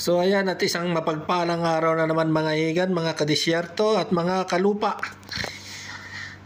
So ayan at isang mapagpalang araw na naman mga higan, mga kadisyerto at mga kalupa.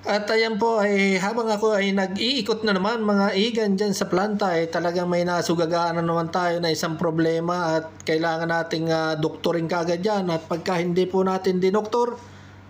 At ayan po ay habang ako ay nag-iikot na naman mga igan dyan sa planta ay talagang may nasugagaan na naman tayo na isang problema at kailangan nating uh, doktorin kagad yan at pagka hindi po natin dinoktor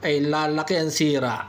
ay lalaki ang sira.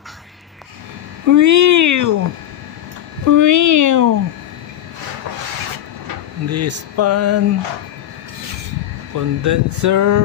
Whew! Whew! This pan condenser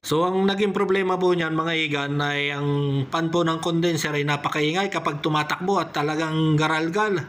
So ang naging problema po niyan mga igan ay ang pan po ng condenser ay napakaingay kapag tumatakbo at talagang garalgal.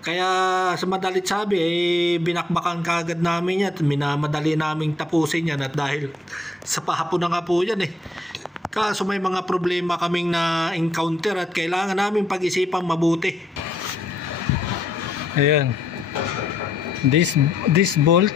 Kaya sa madalit sabi ay binakbakan kagad namin yan at minamadali naming tapusin yan at dahil sa pahapon na nga po yan eh. Kaso may mga problema kaming na encounter at kailangan namin pag-isipan mabuti. Ayan. This this bolt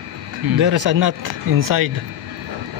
there is a nut inside.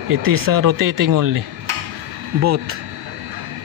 It is uh, rotating only. Both.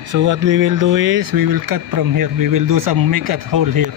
So what we will do is we will cut from here. We will do some make at hole here.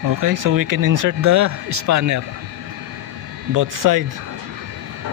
Okay, so we can insert the spanner both side.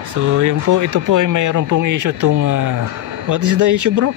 So yun po, ito po ay mayroon pong issue tong uh, what is the issue bro?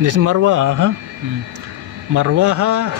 This marwa, ha? Hmm. Marwaha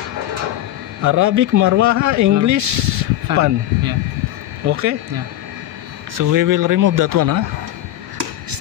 Arabic marwaha English pan. Yeah. Okay? Yeah. So we will remove that one, ha?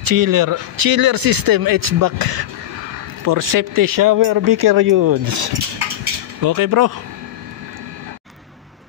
Chiller chiller system HVAC for safety shower beaker use. Okay, bro.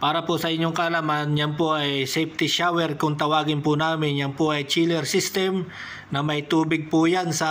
Para po sa inyong kalaman, yan po ay safety shower kung tawagin po namin. Yan po ay chiller system na may tubig po yan sa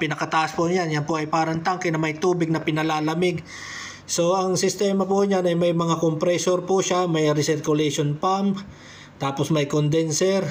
pinakataas po niyan. Yan po ay parang tangke na may tubig na pinalalamig. So ang sistema po niyan ay may mga compressor po siya, may recirculation pump, tapos may condenser,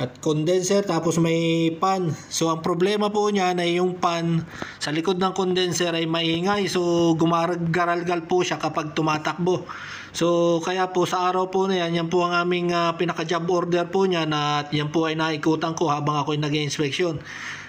at condenser tapos may pan. So ang problema po niya na yung pan sa likod ng condenser ay maingay so gumargal po siya kapag tumatakbo. So kaya po sa araw po na yan, yan po ang aming uh, pinaka-job order po niya na at yan po ay naikutan ko habang ako ay nag-inspeksyon.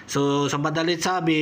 So sa madalit sabi,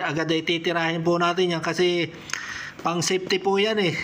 agad ay titirahin po natin yan kasi pang safety po yan eh.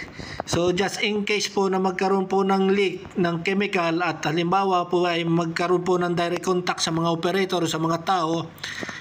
So just in case po na magkaroon po ng leak ng chemical at halimbawa po ay magkaroon po ng direct contact sa mga operator sa mga tao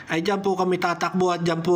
ay dyan po kami tatakbo at dyan po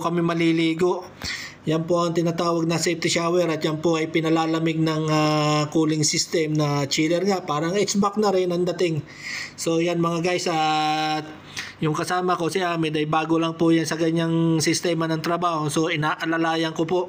kami maliligo. Yan po ang tinatawag na safety shower at yan po ay pinalalamig ng uh, cooling system na chiller nga. Parang HVAC na rin ang dating. So yan mga guys at uh, yung kasama ko si Ahmed ay bago lang po yan sa ganyang sistema ng trabaho. So inaalalayan ko po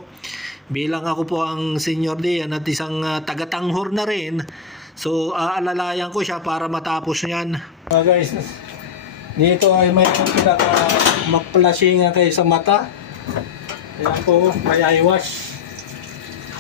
bilang ako po ang senior diyan at isang uh, tagatanghor na rin. So aalalayan ko siya para matapos niyan. Uh, guys, dito ay may pinaka mag-flashing kayo sa mata. Ayan po, may eye wash.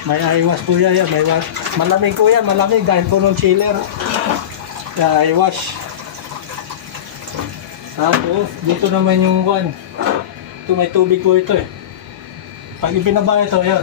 May eye wash po yan. May wash. Malamig po yan, malamig dahil po nung chiller. Kaya eye wash. Tapos, dito naman yung one. Ito may tubig po ito eh. Pag ibinaba ito, yan.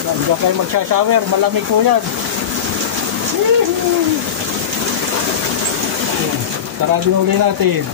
Hindi kayo magsha-shower, malamig po yan. Sarado ulit natin.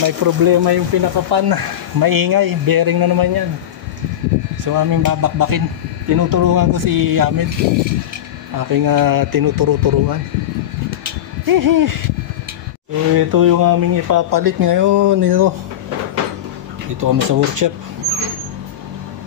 may problema yung pinakapan maingay, bearing na naman yan so aming babakbakin. Tinutulungan ko si Ahmed. Aking uh, tinuturo-turuan so ito yung aming ipapalit ngayon ito. Dito kami sa workshop.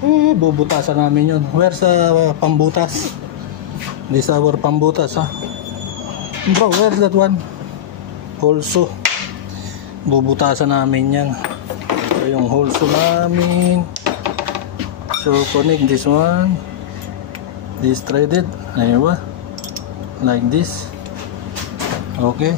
Eh, bubutasan namin yun. Where's uh, pambutas? This our pambutas ha? Bro where's that one? Also bubutasan namin yan. Ito yung holso namin so connect this one. This threaded ayun ba like this. Okay.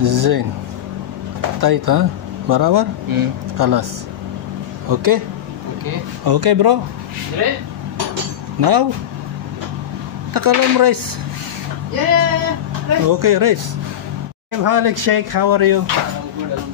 Zen. Tight ha? Barawar Hmm. kalas. Okay? Okay. okay bro. Dire? now takalam rice. Yeah. okay rice. I'm Halek Sheikh how are you?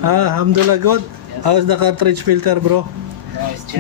Ah, Alhamdulillah, good. How's the cartridge filter, bro?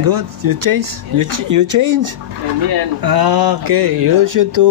Good. You change? You ch you change? Amen. Ah, okay. You should to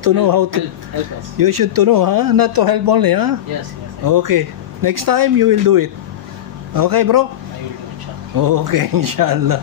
to know how to. Help us. You should to know, huh? Not to help only, huh? Yes, yes. Okay. Next time you will do it. Okay bro? Okay, inshallah.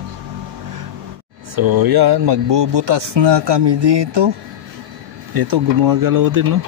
So yan, magbubutas na kami dito. Ito, gumagalaw din, no?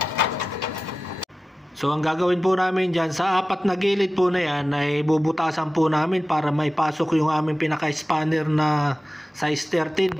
So ang gagawin po namin dyan, sa apat na gilid po na yan, ay bubutasan po namin para maipasok yung aming pinaka-spanner na size 13.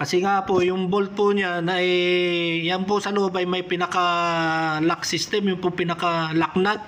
Kasi nga po, yung bolt po niya, na eh, yan po sa loob ay may pinaka-lock system, yung po pinaka-lock nut.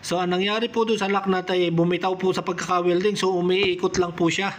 So ang nangyari po doon sa lock nut ay bumitaw po sa pagkaka-welding, so umiikot lang po siya.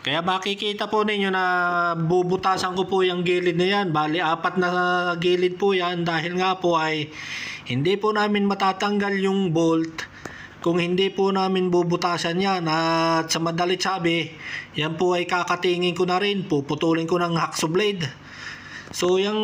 Kaya makikita po ninyo na bubutasan ko po yung gilid na yan. Bali, apat na gilid po yan dahil nga po ay hindi po namin matatanggal yung bolt kung hindi po namin bubutasan yan. At sa madalit sabi, yan po ay kakatingin ko na rin. Puputulin ko ng hacksaw blade. So, yung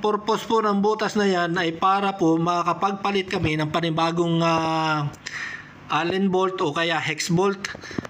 purpose po ng butas na yan ay para po makakapagpalit kami ng panibagong ah, Allen bolt o kaya hex bolt.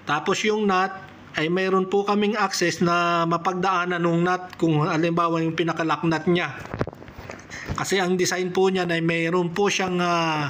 Tapos yung nut ay mayroon po kaming access na mapagdaanan ng nut kung halimbawa yung pinaka-lock nut niya. Kasi ang design po niya ay mayroon po siyang ah,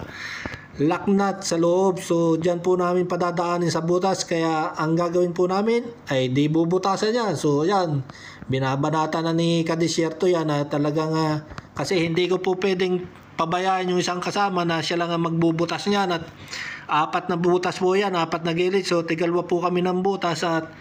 lock nut sa loob. So diyan po namin padadaanin sa butas kaya ang gagawin po namin ay di bubutasan yan. So yan, binabanata na ni Kadisierto yan na talagang ah, kasi hindi ko po pwedeng pabayaan yung isang kasama na siya lang ang magbubutas niyan at apat na butas po yan, apat na gilid. So tigalwa po kami ng butas at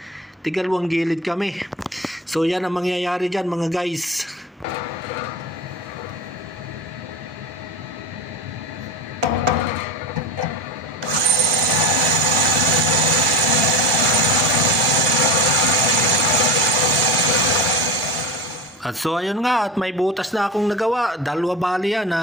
tigalwang gilid kami. So yan ang mangyayari dyan mga guys. So ayun nga at may butas na akong nagawa. Dalawa bali yan na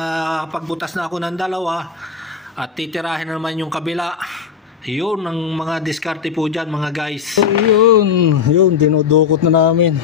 pagbutas na ako ng dalawa at titirahin na naman yung kabila. Yun ang mga diskarte po dyan mga guys. So yun, yun, dinudukot na namin.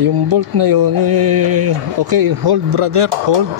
Yung bolt na yun, eh, okay, hold brother, hold.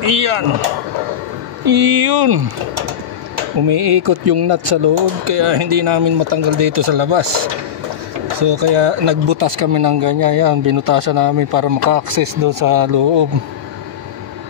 Iyan. Iyon. Umiikot yung nut sa loob, kaya hindi namin matanggal dito sa labas. So kaya nagbutas kami ng ganyan, yan, binutasan namin para maka-access doon sa loob.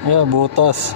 Yan, butas.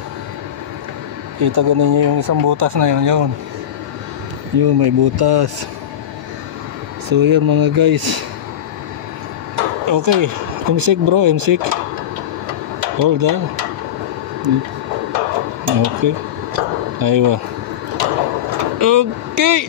Kita ganun niyo yung isang butas na yun, yun. Yun, may butas. So yan mga guys. Okay, MSIG bro, MSIG. Hold on. Okay. Aywa. Okay.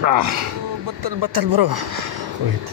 Ah. Batal batal bro. Wait.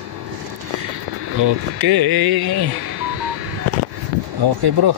Okay. Okay bro.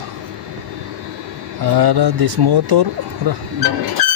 Ara this motor.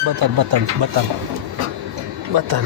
Batal batal batal. Batal.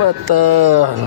Batal.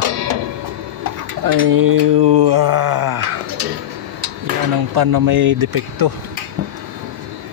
Aywa. Yan ang pan na may depekto.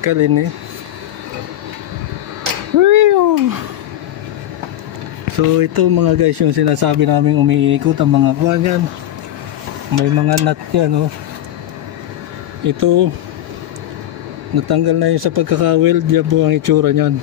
Kalin eh. Whew. So ito mga guys yung sinasabi namin umiikot ang mga kuwan. May mga nut yan oh. Ito natanggal na yun sa pagkaka-weld yan po ang itsura niyan.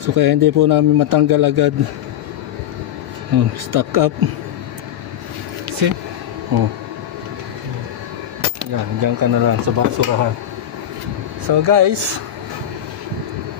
So kaya hindi po namin matanggal agad. Oh, stuck up. See? Oh. Yan, dyan ka na lang sa basurahan. So guys,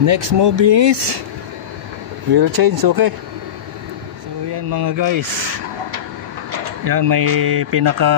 next movie is will change, okay? So yan mga guys. Yan may pinaka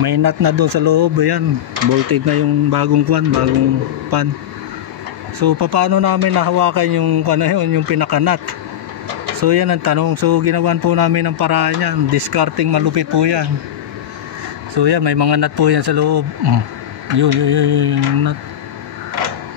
may nut na doon sa loob, yan. Bolted na yung bagong kwan, bagong pan. So paano namin nahawakan yung kwan yun, yung pinaka nut? So yan ang tanong. So ginawan po namin ng paraan yan. Discarding malupit po yan. So yan, may mga nut po yan sa loob. Mm. Yun, yun, yun, yun, yung nut.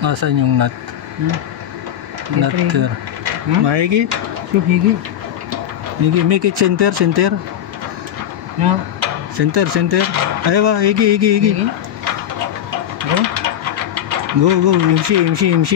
Nasaan yung nut? Hmm? Nut there. Hmm? Maigi? Higi. Higi, make it center, center. Yeah. Center, center. Ayaw ba? Higi, higi, higi. Go, go. MC, MC, MC.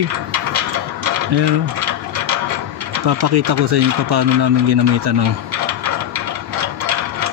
Ayan. Papakita ko sa inyo pa paano namin ginamitan ng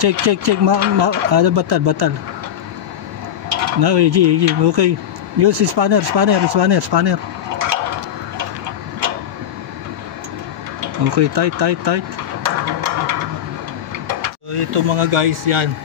check, check, check. Ma, ma, ano, batal, batal. No, higi, higi. Okay. Use spanner, spanner, spanner, spanner. Okay, tight, tight, tight. So, ito mga guys, yan.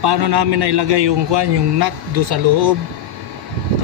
Paano namin nailagay yung kwan, yung nut do sa loob.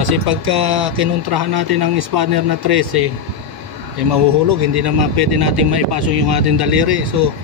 Kasi pagka kinontrahan natin ang spanner na 13, eh mahuhulog. Hindi naman pwede natin maipasok yung ating daliri. So,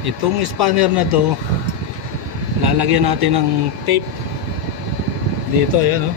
itong spanner na to, lalagyan natin ng tape. Dito, ayan oh.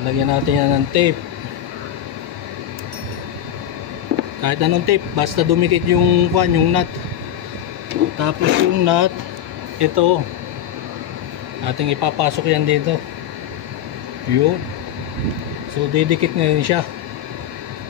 Lalagyan natin yan ng tape. Kahit anong tape, basta dumikit yung kwan, yung nut. Tapos yung nut, ito, ating ipapasok yan dito. Yun. So, didikit ngayon siya.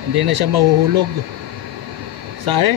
Hindi na siya mahuhulog. Sahe?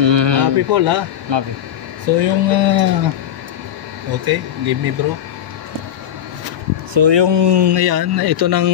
Mm. Happy Paul ha? Happy. So yung ah, okay, give me bro. So yung ayan, ito ng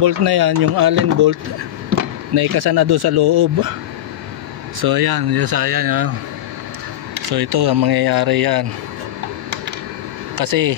bolt na yan, yung Allen bolt na ikasa na doon sa loob. So ayan, yung sa ayan. ah. So ito ang mangyayari yan. Kasi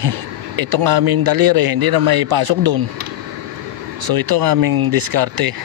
itong aming daliri hindi na may pasok doon. So ito ang aming diskarte.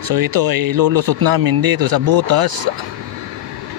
So ito ay ilulusot namin dito sa butas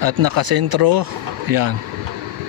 at nakasentro yan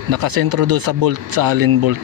nakasentro doon sa bolt sa allen bolt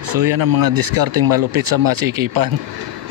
so yan ang mga discarding malupit sa masikipan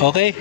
okay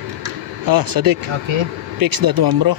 ah sadik Okay. Fix that one bro.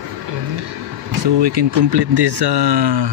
So we can complete this uh,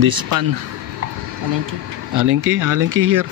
this span. You. alinki? Alinki here.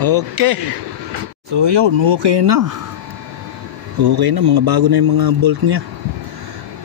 Okay. So yun okay na. Okay na mga bago na yung mga bolt niya.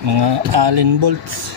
Mga allen bolts.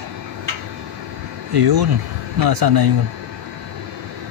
Yun. Nasa na yun?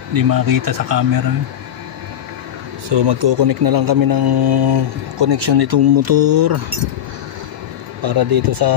Hindi makita sa camera. Yun. so magkukunik na lang kami ng connection nitong motor para dito sa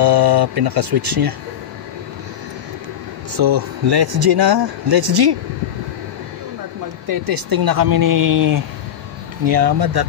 pinaka switch niya. So let's G na. Let's G. At magte-testing na kami ni ni Ahmad at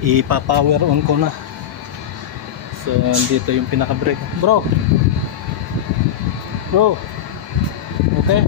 ipa-power on ko na. So dito yung pinaka brake bro. Bro. Okay.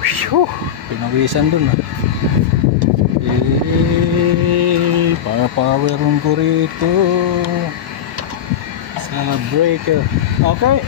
Phew, pinawisan dun ah pa-power on ko rito sa breaker okay.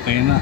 Okay na.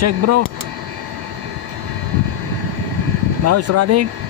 Check bro. Now it's running.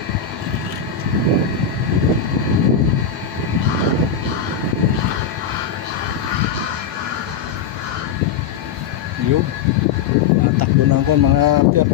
Na ako. Mga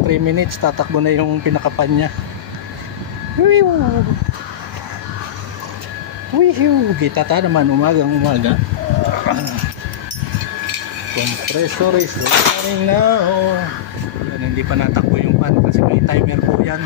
3 minutes tatakbo na yung pinakapan niya. Wihiw! Kita ta naman umagang umaga. Compressor is running now. Yan, hindi pa natakbo yung pan kasi may timer po yan.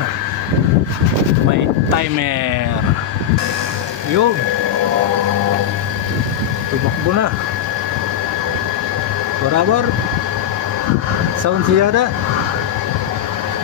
May timer. Yun. Tumakbo na. Forever. Sound siya na.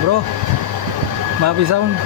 Bro. Mapi sound.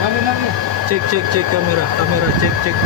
Mami, mami. Check, check, check camera. Camera, check, check.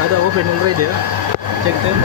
Ada open already ya. Check them.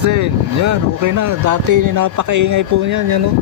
Tulusin. Yan, okay na. Dati napakaingay po niyan. Yan o.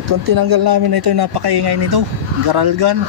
Itong tinanggal namin na ito, napakaingay nito. Garalgan.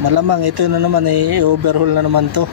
Malamang ito na naman eh, overhaul na naman to.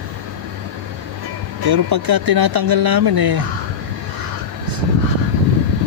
Pero pagka tinatanggal namin eh,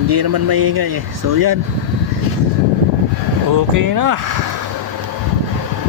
hindi naman maingay eh. So yan. Okay na.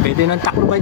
Pwede nang takbo ba?